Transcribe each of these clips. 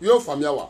i y'o faamuya wa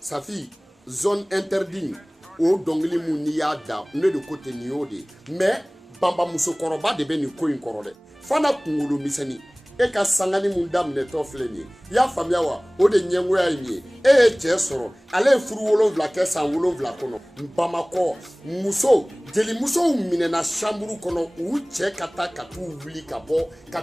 safi zone interdit o dɔnkili mun n'i y'a da ne de ko ten nin y'o de ye mais banbamusokɔrɔba de bɛ nin ko in kɔrɔ dɛ fana kunkolo misɛnnin e ka sangani mun daminɛtɔ filɛ nin ye i y'a faamuya wa o de ɲɛngoya ye nin ye e ye cɛ sɔrɔ ale ye furu wolonwula kɛ san wolonwula kɔnɔ bamakɔ muso jelimusow minɛna sanburu kɔnɔ u cɛ ka taa ka t'u wuli ka bɔ ka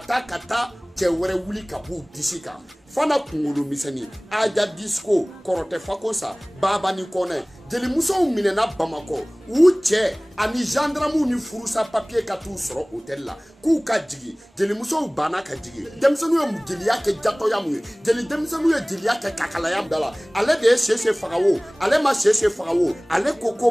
taa ka taa cɛ wɛrɛ wuli ka b'u disi kan fana kunkolo misɛnni aja disko kɔrɔtɛ fako sa baba ni kɔnɛ jelimusow minɛna bamakɔ u cɛ ani gendarmew ni furusa papiye ka t'u sɔrɔ hotɛli la k'u ka jigi jelimusow banna ka jigi denmisɛnninw ye jeliya kɛ jatɔya mun ye jeli denmisɛnninw ye jeliya kɛ kakalaya da la ale de ye sese faga wo ale ma sese faga wo ale ko ko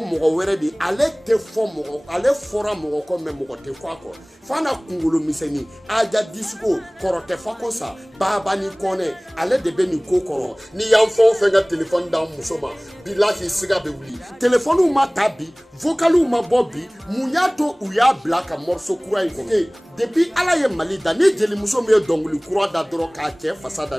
mɔgɔ wɛrɛ de ale tɛ fɔ mɔgɔ ale fɔra mɔgɔ kɔ mɛ mɔgɔ tɛ fɔ a kɔ fana kunkolo misɛnni aja disiko kɔrɔ tɛ fako sa baaba ni kɔnɛ ale de bɛ nin ko kɔrɔ ni y'an fɛn o fɛn ka telefɔni d'an muso ma bilahi siga bɛ wuli telefɔniw ma ta bi vokaliw ma bɔ bi mun y'a to u y'a bila ka mɔriso kura in kɔnɔ ee depi ala ye mali da ni jelimuso min ye dɔnkili kura da dɔrɔn k'a cɛ fasa da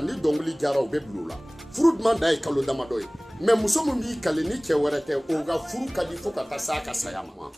ni dɔnkili jara u bɛ bila o la furu duman da ye kalo damadɔ ye mɛ muso min b'i kale ni cɛ wɛrɛ tɛ o ka furu ka di fo ka taa s'a ka saya ma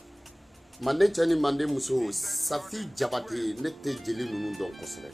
manden cɛ ni manden muso safi jabate ne tɛ jeli ninnu dɔn kosɛbɛ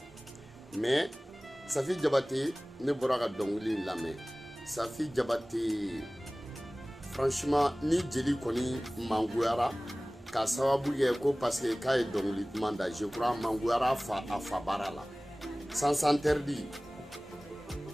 mais safi jabate ne bɔra ka dɔnkili in lamɛn safi jabate franchement ni jeli kɔni mangoyara k'a sababu kɛ ko parce que k'a ye dɔnkili duman da je crois a mangoyara a fa a fa baara la sans s'interdire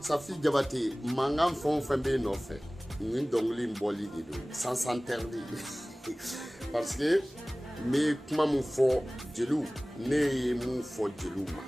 safi jabate mankan fɛn o fɛn bɛ yen nɔfɛ nin dɔnkili in bɔli de don sans s'interdire parce que n bɛ kuma min fɔ jeliw ne ye mun fɔ jeliw ma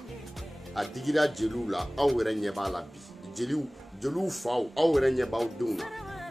a digira jeliw la aw yɛrɛ ɲɛ b'a la bi jeliw jeliw faw aw yɛrɛ ɲɛ b'aw denw na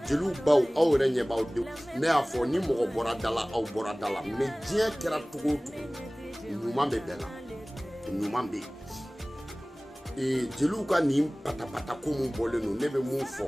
jeliw baw aw yɛrɛ ɲɛ b'aw denw ne y'a fɔ ni mɔgɔ bɔra da la aw bɔra da la mɛ diɲɛ kɛra cogo o cogo ɲuman bɛ bɛɛ la ɲuman bɛ yen jeliw ka nin patapata ko min bɔlen don ne bɛ mun fɔ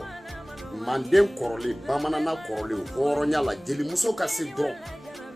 manden kɔrɔlen bamanana kɔrɔlen hɔrɔnya la jelimuso ka se dɔrɔn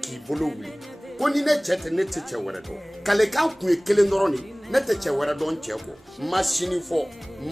k'i bolo wuli ko ni ne cɛ tɛ ne tɛ cɛ wɛrɛ dɔn kalekan kun ye kelen dɔrɔn de ne tɛ cɛ wɛrɛ dɔn cɛ kɔ ma sini fɔ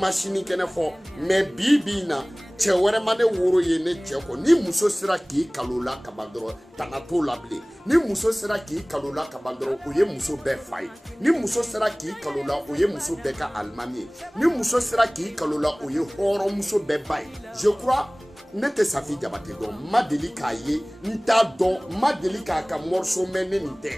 ma sini kɛnɛ fɔ mɛ bi bi na cɛ wɛrɛ ma ne woro ye ne cɛ kɔ ni muso sera k'i kalo la kaban dɔrɔn tana t'o la bilen ni muso sera k'i kalo la kaban dɔrɔn o ye muso bɛɛ fa ye ni muso sera k'i kalo la o ye muso bɛɛ ka alimami ye ni muso sera k'i kalo la o ye hɔrɔnmuso bɛɛ ba ye je crois ne tɛ safi jabate dɔn n ma deli k'a ye n t'a dɔn n ma deli k'a ka mɔriso mɛn ne nin tɛ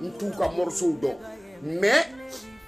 n t'u ka mɔrisow dɔn mais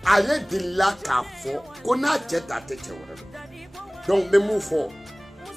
ale delila k'a fɔ ko n'a cɛ ta tɛ cɛ wɛrɛ dɔn donc n bɛ mun fɔ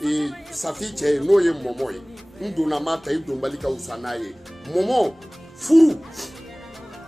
ee safi cɛ ye n'o ye mɔmɔ ye n donna ma ta i donbali ka wusa n'a ye mɔmɔ furu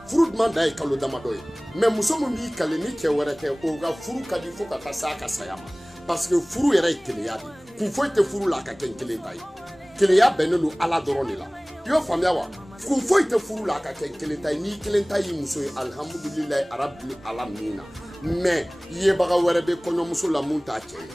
furu duman da ye kalo damadɔ ye mɛ muso min b'i kale ni cɛ wɛrɛ tɛ o ka furu ka di fo ka taa s'a ka saya ma parce que furu yɛrɛ ye keleya de kun foyi tɛ furu la a ka kɛ n kelen ta ye keleya bɛnnen don ala dɔrɔn de la i y'o faamuya wa kun foyi tɛ furu la a ka kɛ kelen ta ye n'i kelen ta y'i muso ye alihamudulilayi arabi ala min na mɛ yebaga wɛrɛ bɛ kɔɲɔmuso la mun t'a cɛ ye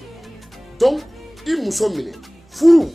donc i muso minɛ furu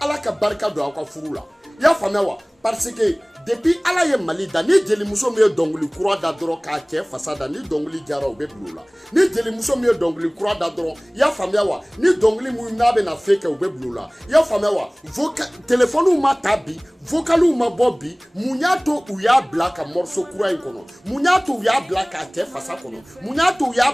ala ka barika don aw ka furu la i y'a faamuya wa parce que depuis ala ye mali da ni jelimuso min ye dɔnkili kura da dɔrɔn k'a cɛ fasa da ni dɔnkili jara u bɛ bila u la ni jelimuso min ye dɔnkili kura da dɔrɔn i y'a faamuya wa ni dɔnkili min n'a bɛ na fe kɛ u bɛ bila u la i y'a faamuya wa vocal telefɔniw ma ta bi vocaliw ma bɔ bi mun y'a to u y'a bila ka morceau kura in kɔnɔ mun y'a to u y'a bila k'a cɛ fasa kɔnɔ mun y'a to u y'a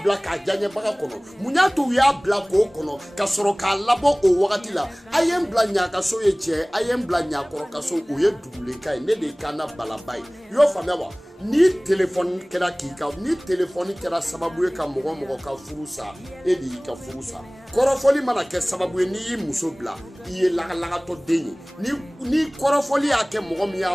bila k'a diyaɲɛbaga kɔnɔ mun y'a to u y'a bila k'o kɔnɔ ka sɔrɔ k'a labɔ o wagati la a ye n bila ɲakaso ye tiɲɛ a ye n bila ɲakɔrɔ kaso o ye dugulenka ye ne de ye kanna balaba ye i y'o faamuya wa ni telefɔni kɛra k'i ka ni telefɔni kɛra sababu ye ka mɔgɔ mɔgɔ ka furu sa e de y'i ka furu sa kɔrɔfɔli mana kɛ sababu ye n'i y'i muso bila i ye lagalagatɔ den ye ni ni kɔrɔfɔli y'a kɛ mɔgɔ min y'a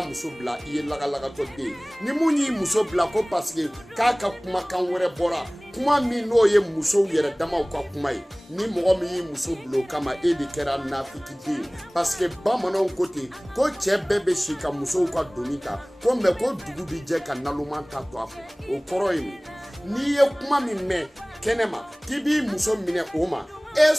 muso bila i ye lagalakatɔ den ye ni mun y'i muso bila ko paseke k'a ka kumakan wɛrɛ bɔra kuma min n'o ye musow yɛrɛ damaw ka kuma ye ni mɔgɔ min y'i muso bila o kama e de kɛra nafikiden ye paseke bamananw ko ten ko cɛɛ bɛɛ be si ka musow ka doni ta ko mɛ ko dugu bi jɛ ka naloman ta to a fɛ o kɔrɔ ye nin n'i ye kuma min mɛn kɛnɛma k'i b'i muso minɛ o ma e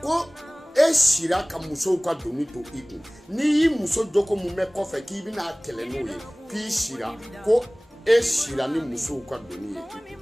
ko e sira ka musow ka doni to i kun n'i y'i muso joko mun bɛ kɔfɛ k'i bɛna kɛlɛ n'o ye k'i sira ko e sira ni musow ka doni ye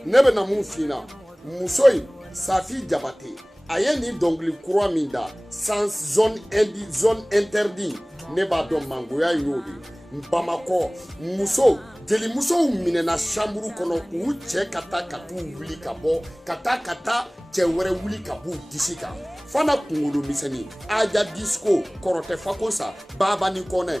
ne bɛna mun f'i na muso in safi jabate a ye nin dɔnkili kura min da sans zone indi zone interdit ne b'a dɔn mangoya y'o de ye bamakɔ muso jelimusow minɛna sanburu kɔnɔ u cɛ ka taa ka t'u wuli ka bɔ ka taa ka taa cɛ wɛrɛ wuli ka b'u disi kan fana kunkolo misɛnnin aja disko kɔrɔtɛ fako sa baba ni kɔnɛ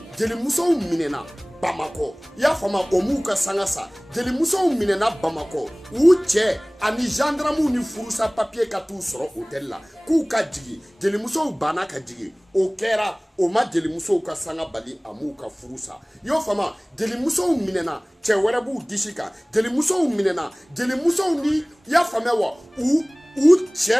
jelimusow minɛna bamakɔ i y'a faamu o m'u ka sanga sa jelimusow minɛna bamakɔ u cɛ ani zandaramuw ni furusa papiye ka t'u sɔrɔ hotɛli la k'u ka jigin jelimusow banna ka jigin o kɛra o ma jelimusow ka sanga bali a m'u ka furu sa i y'o faamu jelimusow minɛna cɛ wɛrɛ b'u disi kan jelimusow minɛna jelimusow ni i y'a faamuya wa u u cɛ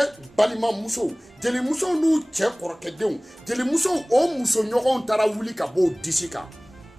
balima musow jelimusow n'u cɛ kɔrɔkɛdenw jelimusow o muso ɲɔgɔnw taara wuli ka b'o disi kan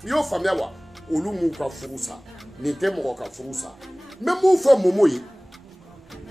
i y'o faamuya wa olu m'u ka furu sa nin tɛ mɔgɔ ka furu sa n bɛ mun fɔ momo ye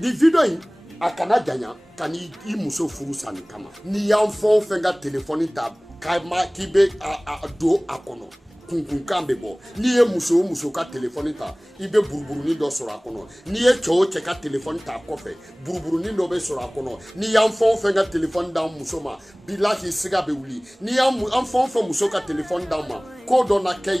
nin video in a kana janya ka n'i i muso furu san nin kama n'i y'an fɛn o fɛn ka telefɔni ta k'a ma k'i bɛ a a don a kɔnɔ kunkunkan bɛ bɔ n'i ye muso o muso ka telefɔni ta i bɛ buruburunin dɔ sɔrɔ a kɔnɔ n'i ye cɛ o cɛ ka telefɔni ta a kɔfɛ buruburunin dɔ bɛ sɔrɔ a kɔnɔ n'i y'an fɛn o fɛn ka telefɔni d'an muso ma bilahi siga bɛ wuli n'i y'a an fɛn o fɛn muso ka telefɔni d'an ma ko dɔ na kɛ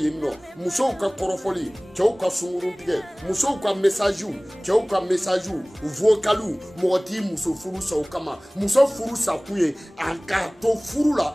yen nɔ musow ka kɔrɔfɔli cɛw ka sunkurun tigɛ musow ka mesaziw cɛw ka mesaziw vokaliw mɔgɔ t'i muso furu sa o kama muso furu sa kun ye a k'a to furu la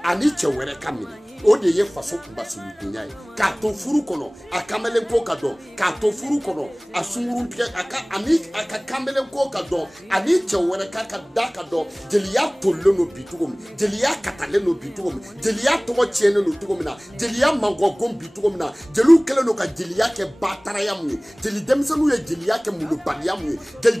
ani cɛ wɛrɛ ka minɛ o de ye faso kunbasuludunya ye k'a to furu kɔnɔ a kamalen ko ka dɔn k'a to furu kɔnɔ a sunkurun tigɛ a ka ani a ka kamalen ko ka dɔn ani cɛ wɛrɛ k'a ka da ka dɔn jeliya tolilen don bi cogo min jeliya katalen don bi cogo min jeliya tɔgɔ tiɲɛnen don cogo min na jeliya mangɔgon bi cogo min na jeliw kɛlen don ka jeliya kɛ bataraya mun ye jeli denmisɛnninw ye jeliya kɛ mulubaliya mun ye jeli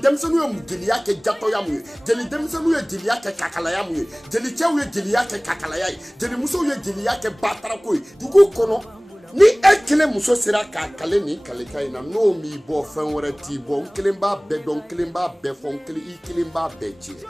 denmisɛnninw ye jeliya kɛ jatɔya mun ye jeli denmisɛnninw ye jeliya kɛ kakalaya mun ye jelicɛw ye jeliya kɛ kakalaya ye jelimusow ye jeliya kɛ batarako ye dugu kɔnɔ ni e kelen muso sera k'a kale nin kaleka in na n'o m'i bɔ fɛn wɛrɛ t'i bɔ n kelen b'a bɛɛ dɔn n kelen b'a bɛɛ fɔ n kelen i kelen b'a bɛɛ tiɲɛ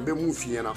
n bɛ mun f'i ɲɛna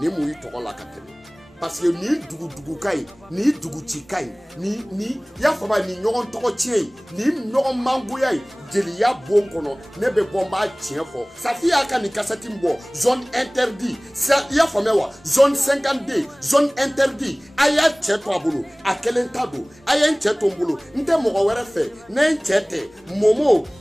nin mun i tɔgɔ la ka tɛmɛ parce que nin dugudugu ka ɲi nin duguci ka ɲi nin nin y'a fɔ ba nin ɲɔgɔn tɔgɔ tiɲɛ ye nin ɲɔgɔn mangoya ye jeliya bon kɔnɔ ne bɛ bɔ n b'a tiɲɛ fɔ safi y'a ka nin kasɛti bɔ zone interdit sa i y'a faamuya wa zone 52 zone interdit a y'a cɛ to a bolo a kɛlen ta don a ye n cɛ to n bolo n tɛ mɔgɔ wɛrɛ fɛ ne n cɛ tɛ mɔmɔ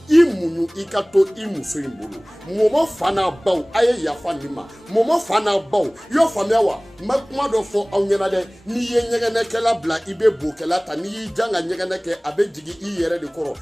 i muɲu i ka to i muso in bolo mɔmɔ fa n'a baw a ye yafa nin ma mɔmɔ fa n'a baw y'o faamuya wa n bɛ kuma dɔ fɔ aw ɲɛna dɛ n'i ye ɲɛgɛnɛkɛla bila i bɛ bokɛla ta n'i y'i jan ka ɲɛgɛnɛ kɛ a bɛ jigin i yɛrɛ de kɔrɔ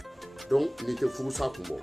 donc n'i tɛ furusa kun bɔ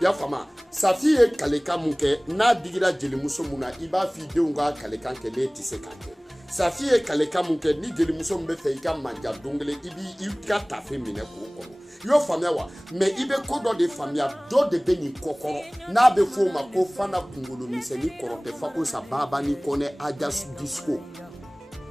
i y'a faamu safi ye kalekan mun kɛ n'a digira jelimuso mun na i b'a f'i denw ka kalekan kɛ n'e tɛ se k'a kɛ safi ye kalekan mun kɛ ni jelimuso min bɛ fɛ i ka manja don kelen i b'i i ka tafe minɛ k'o kɔnɔ i y'o faamuya wa mɛ i bɛ ko dɔ de faamuya dɔ de bɛ nin kɔ kɔrɔ n'a bɛ f'o ma ko fana kunkolo misɛnni kɔrɔ tɛ fako sa baaba ni kɔnɛ aja disko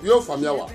i y'o faamuya wa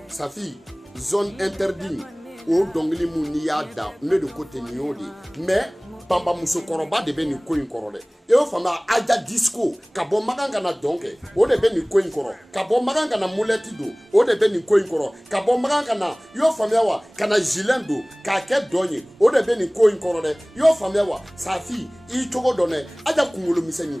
safi zone interdit o dɔnkili mun n'i y'a da ne de ko ten nin y'o de ye mais banba musokɔrɔba de bɛ nin ko in kɔrɔ dɛ i y'o faamuya aja disco ka bɔ makan kana dɔn kɛ o de bɛ nin ko in kɔrɔ ka bɔ makan kana molɛti don o de bɛ nin ko in kɔrɔ ka bɔ makan kana i y'o faamuya wa ka na zilɛn don k'a kɛ dɔn ye o de bɛ nin ko in kɔrɔ dɛ i y'o faamuya wa safi i cogo dɔn dɛ aja kunkolo misɛnnin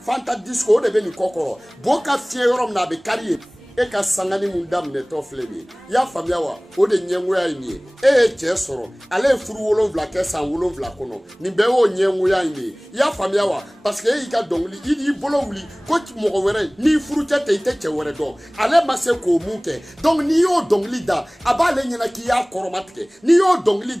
fanta disco o de bɛ nin kɔ kɔrɔ bo ka fiɲɛ yɔrɔ min na a bɛ kari yen e ka sangani mun daminɛtɔ filɛ nin ye i y'a faamuya wa o de ɲɛngoya ye nin ye e ye cɛ sɔrɔ ale ye furu wolonwula kɛ san wolonwula kɔnɔ nin bɛɛ y'o ɲɛngoya in de ye i y'a faamuya wa paseke e y'i ka dɔnkili i y'i bolo wuli ko mɔgɔ wɛrɛ n'i furu cɛ tɛ i tɛ cɛ wɛrɛ dɔn ale ma se k'o mun kɛ donc n'i y'o dɔnkili da a b'ale ɲɛna k'i y'a kɔrɔma tigɛ n'i y'o dɔnkili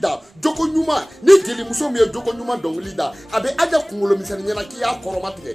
da jogo ɲuman ni jelimuso min ye jogo ɲuman dɔnkili da a bɛ aja kunkolo misɛnnin ɲɛna k'i y'a kɔrɔma tigɛ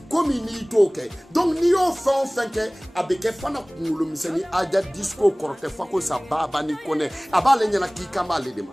komi n'i t'o kɛ donc n'i y'o fɛn o fɛn kɛ a bɛ kɛ fana kunkolo misɛnnin aja disiko kɔrɔtɛ fako sa baaba ni kɔnɛ a b'ale ɲɛna k'i kan b'ale de ma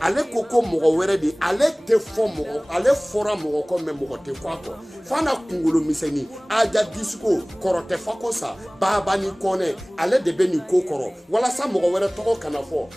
ale ko ko mɔgɔ wɛrɛ de ale tɛ fɔ mɔgɔ ale fɔra mɔgɔ kɔ mɛ mɔgɔ tɛ fɔ a kɔ fana kunkolo misɛnnin aja disiko kɔrɔtɛ fako sa baaba ni kɔnɛ ale de bɛ nin ko kɔrɔ walasa mɔgɔ wɛrɛ tɔgɔ kana fɔ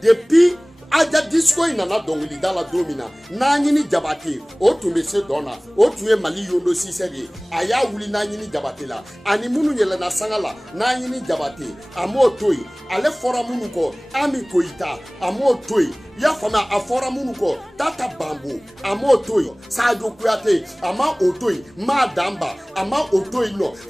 depuis aja disiko in nana dɔnkilida la don min na n'aɲini jabate o tun bɛ se dɔn na o tun ye mali yondo sisɛ de ye a y'a wuli n'aɲini jabate la ani minnu yɛlɛnna sanga la n'aɲini jabate a m'o to yen ale fɔra minnu kɔ ami koyita a m'o to yen i y'a faamuya a fɔra minnu kɔ tata banbo a m'o to yen sajo kuyate a ma o to yen maa danba a ma o to yen nɔ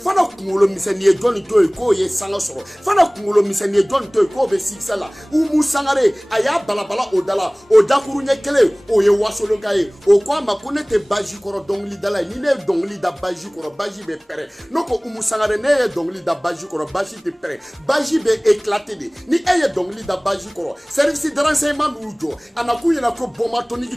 fana kunkolo misɛnnin ye jɔnni to yen k'o ye sanga sɔrɔ fana kunkolo misɛnnin ye jɔnni to yen k'o bɛ sikisɛ la umu sangare a y'a balabala o da la o dakuru ɲɛ kelen o ye wasolonka ye o ko a ma ko ne tɛ baji kɔrɔ dɔnkilidala ye ni ne ye dɔnkili da baji kɔrɔ baji bɛ pɛrɛn ne ko umu sangare ne ye dɔnkili da baji kɔrɔ baji tɛ pɛrɛn baji bɛ éclater de ni e ye dɔnkili da baji kɔrɔ service de renseignement n'u jɔ a na k'u ɲɛna ko bɔnma tonigi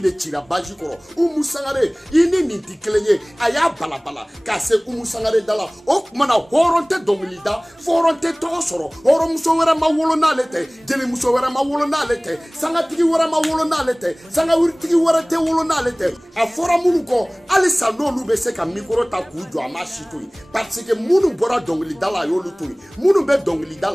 de cira baji kɔrɔ umu sangare i ni nin tɛ kelen ye a y'a balabala k'a se umu sangare da la o tuma na hɔrɔn tɛ dɔnkili da fo hɔrɔn tɛ tɔgɔ sɔrɔ hɔrɔnmuso wɛrɛ ma wolo n'ale tɛ jelimuso wɛrɛ ma wolo n'ale tɛ sangatigi wɛrɛ ma wolo n'ale tɛ sangawuritigi wɛrɛ tɛ wolo n'ale tɛ a fɔra minnu kɔ halisa n'olu bɛ se ka mikoro ta k'u jɔ a ma si to yen parce que minnu bɔra dɔnkilida la a y'olu to yen minnu bɛ dɔnkilida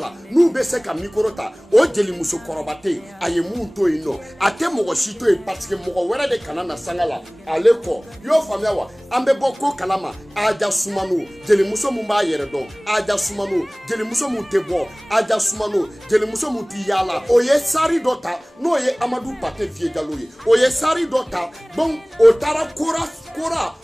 la n'u bɛ se ka mikoro ta o jelimuso kɔrɔba tɛ yen a ye mun to yen nɔ a tɛ mɔgɔ si to yen parce que mɔgɔ wɛrɛ de kana na sanga la ale kɔ y'o faamuya wa an bɛ bɔ ko kalama aja sumano jelimuso min b'a yɛrɛ dɔn aja sumano jelimuso min tɛ bɔ aja sumano jelimuso min tɛ yaala o ye sari dɔ ta n'o ye amadu pate viye jalo ye o ye sari dɔ ta donc o taara kora kora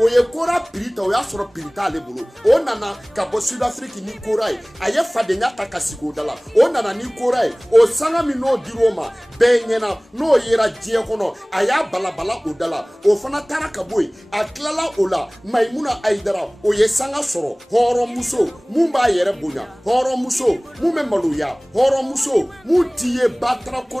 o ye kora piri ta o y'a sɔrɔ piri t'ale bolo o nana ka bɔ sud afrique ni kora ye a ye fadenya ta ka sigi o da la o nana ni kora ye o sanga min n'o dir'o ma bɛɛ ɲɛna n'o yera diɲɛ kɔnɔ a y'a balabala o da la o fana taara ka bɔ yen a tilala o la mayimuna ayidara o ye sanga sɔrɔ hɔrɔnmuso mun b'a yɛrɛ bonya hɔrɔnmuso mun bɛ maloya hɔrɔnmuso mun ti ye batarako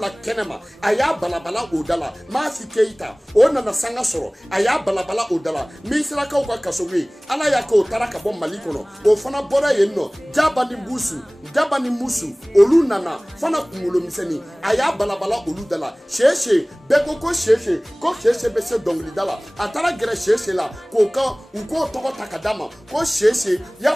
la kɛnɛma a y'a balabala o da la maasi keyita o nana sanga sɔrɔ a y'a balabala o da la minisirakaw ka kasogo ye ala y'a kɛ o taara ka bɔ mali kɔnɔ o fana bɔra yen nɔ jaba ni busu jaba ni musu olu nana fana kungolo misɛnni a y'a balabala olu da la sheshe bɛɛ ko ko sheshe ko sheshe bɛ se dɔnkilida la a taara gɛrɛ sheshe la k'o ka u k'o tɔgɔ ta ka d'a ma ko sheshe y'a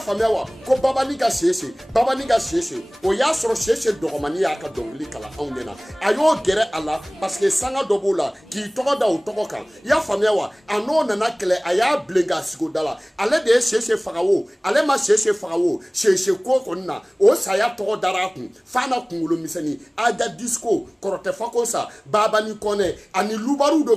faamuya wa ko babani ka sheshe babani ka sheshe o y'a sɔrɔ sheshe dɔgɔmani y'a ka dɔnkili kalan anw ɲɛna a y'o gɛrɛ a la paseke sanga dɔ b'o la k'i tɔgɔ da o tɔgɔ kan i y'a faamuya wa a n'o nana kɛlɛ a y'a bilen k'a sigi o da la ale de ye sese faga o ale ma sese faga o sese ko kɔni na o saya tɔgɔ dara a kun f'a na kunkolo misɛnni aja disko kɔrɔtɛ fako sa baba ni kɔnɛ ani lubariw de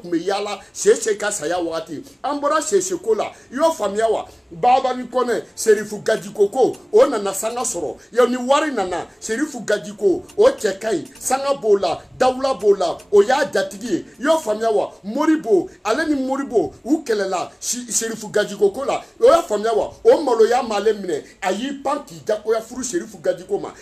tun bɛ yaala sese ka saya wagati an bɔra sese ko la i y'o faamuya wa babani kɔnɛ serifu gajiko ko o nana sanga sɔrɔ yɛ ni wari nana serifu gajiko o cɛ ka ɲi sanga b'o la dawula b'o la o y'a jatigi ye y'o faamuya wa moribo ale ni moribo u kɛlɛla serifu gajiko ko la o y'a faamuya wa o maloya m'ale minɛ a y'i pan k'i jakoya furu serifu gajiko ma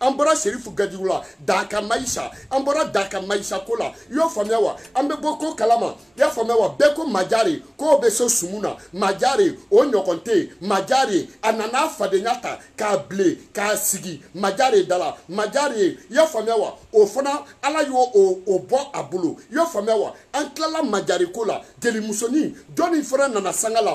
an bɔra serifu gajiko la daka mayisa an bɔra daka mayisa ko la y'o faamuya wa an bɛ bɔ ko kalama y'a faamuya wa bɛɛ ko majari k'o bɛ se sumu na majari o ɲɔgɔn tɛ yen majari a nana a fadenya ta k'a bilen k'a sigi majari da la majari y'a faamuya wa o fana ala y'o o o bɔ a bolo y'a faamuya wa an tilala majari ko la jelimusonin jɔnni fana nana sanga la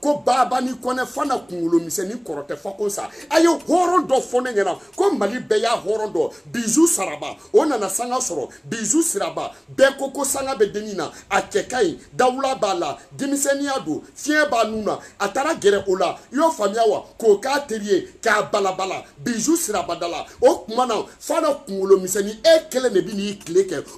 ko baaba ni kɔnɛ fana kunkolo misɛnnin kɔrɔtɛ fako sa a ye hɔrɔn dɔ fɔ ne ɲɛna ko mali bɛɛ y'a hɔrɔn dɔ bizu saraba o nana sanga sɔrɔ bizu siraba bɛɛ ko ko sanga bɛ dennin na a cɛ ka ɲi dawula b'a la denmisɛnniya don fiɲɛ b'a nun na a taara gɛrɛ o la i y'o faamuya wa k'o k'a teri ye k'a balabala bizu sirabada la o tuma na fana kunkolo misɛnni e kelen de bɛ n'i tile kɛ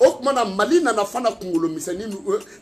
o tuma na mali nana fana kunkolo misɛnni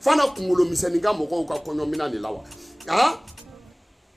fana kunkolo misɛnni ka mɔgɔw ka kɔɲɔminan de la wa aa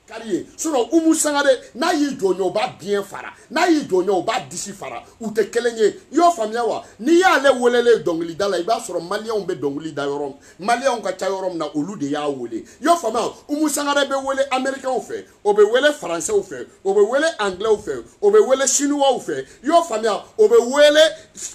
kari ye sinɔn umu sangare n'a y'i jɔ ɲɛ o b'a biɲɛ fara n'a y'i jɔ ɲɛ o b'a disi fara u tɛ kelen ye i y'o faamuya wa n'i y'ale welelen dɔnkilida la i b'a sɔrɔ maliyɛnw bɛ dɔnkili da yɔrɔ maliyɛnw ka ca yɔrɔ min na olu de y'a wele i y'o faamuya umu sangare bɛ wele amerikɛnw fɛ o bɛ wele faransɛw fɛ o bɛ wele anglɛw fɛ o bɛ wele sinuwaw fɛ i y'o faamuya o bɛ wele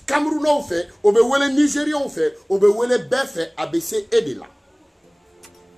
kamerunɛw fɛ o bɛ wele nizeriyɛnw fɛ o bɛ wele bɛɛ fɛ a bɛ se e de la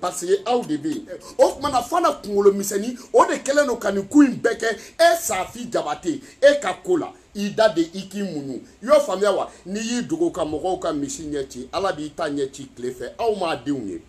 parce que aw de bɛ yen o tumana fana kunkolo misɛnnin o de kɛlen don ka nin ko in bɛɛ kɛ e safi jabate e ka ko la i da de i k'i muɲu i y'o faamuya wa n'i y'i dogo ka mɔgɔw ka misi ɲɛ ci ala b'i ta ɲɛ ci tile fɛ aw m'a denw ye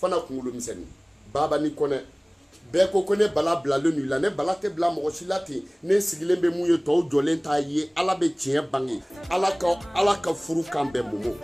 fana kunkolo misɛnnin baba ni kɔnɛ bɛɛ ko ko ne bala bilalen n'u la ne bala tɛ bila mɔgɔ si la ten ne sigilen bɛ mun ye tɔw jɔlen t'a ye ala bɛ tiɲɛ bange ala ka ala ka furu kan bɛn momo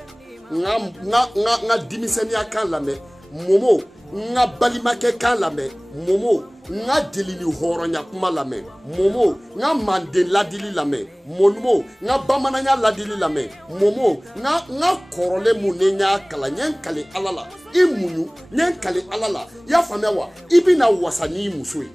n ka n ka n ka n ka denmisɛnninya kan lamɛn momo n ka balimakɛ kan lamɛn momo n ka deli ni hɔrɔnya kuma lamɛn momo n ka manden ladili lamɛn momo n ka bamananya ladili lamɛn momo n ka n ka kɔrɔlen mun ne n y'a kalan n ye n kale ala la i muɲu ne n kale ala la i y'a faamuya wa i bɛna wasa n'i muso ye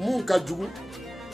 mun ka jugu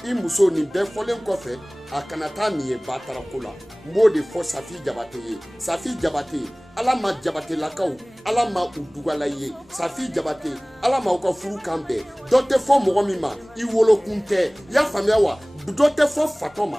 i muso nin bɛɛ fɔlen kɔfɛ a kana taa nin ye batarako la n b'o de fɔ safi jabate ye safi jabate ala ma jabatelakaw ala ma u dugala ye safi jabate ala ma u ka furu kan bɛɛ dɔ tɛ fɔ mɔgɔ min ma i wolokun tɛ i y'a faamuya wa dɔ tɛ fɔ fatɔ ma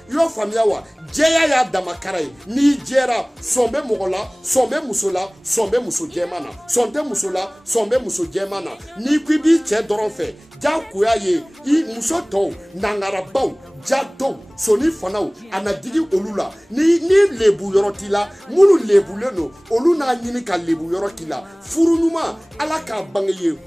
i y'o faamuya wa jɛya y'a dama kara ye n'i jɛra sɔn bɛ mɔgɔ la sɔn bɛ muso la sɔn bɛ muso jɛman na sɔn tɛ muso la sɔn bɛ muso jɛman na n'i ko i b'i cɛ dɔrɔn fɛ jagoya ye i muso tɔw nangarabaw jatɔw soni fanaw a na digi olu la ni ni lebu yɔrɔ t'i la minnu lebulen don olu n'a ɲini ka lebu yɔrɔ k'i la furu ɲuman ala k'a bange ye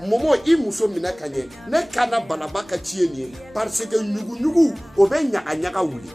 mɔmɔ i muso minɛ ka ɲɛ ne kana balaba ka ci ye nin ye parce que ɲuguɲugu o bɛ ɲaga ɲaga wuli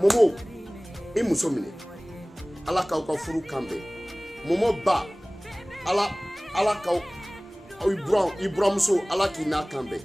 mɔmɔ i muso minɛ ala k'aw ka furu kan bɛn mɔmɔ ba ala ala k'aw i buran i buramuso ala k'i n'a kan bɛn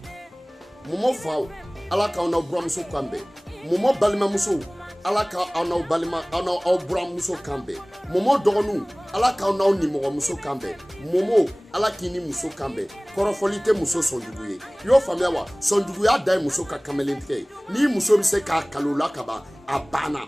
mɔmɔ faw ala k'aw n'aw buramuso kan bɛn mɔmɔ balimamusow ala ka aw n'aw balima aw n'aw aw buramuso kan bɛn mɔmɔ dɔgɔninw ala k'aw n'aw nimɔgɔmuso kan bɛn mɔmɔ ala k'i ni muso kan bɛn kɔrɔfɔli tɛ muso sɔnjugu ye i y'o faamuya wa sɔnjuguya da ye muso ka kamelentigɛ ye n'i muso bɛ se k'a kalo la ka ban a banna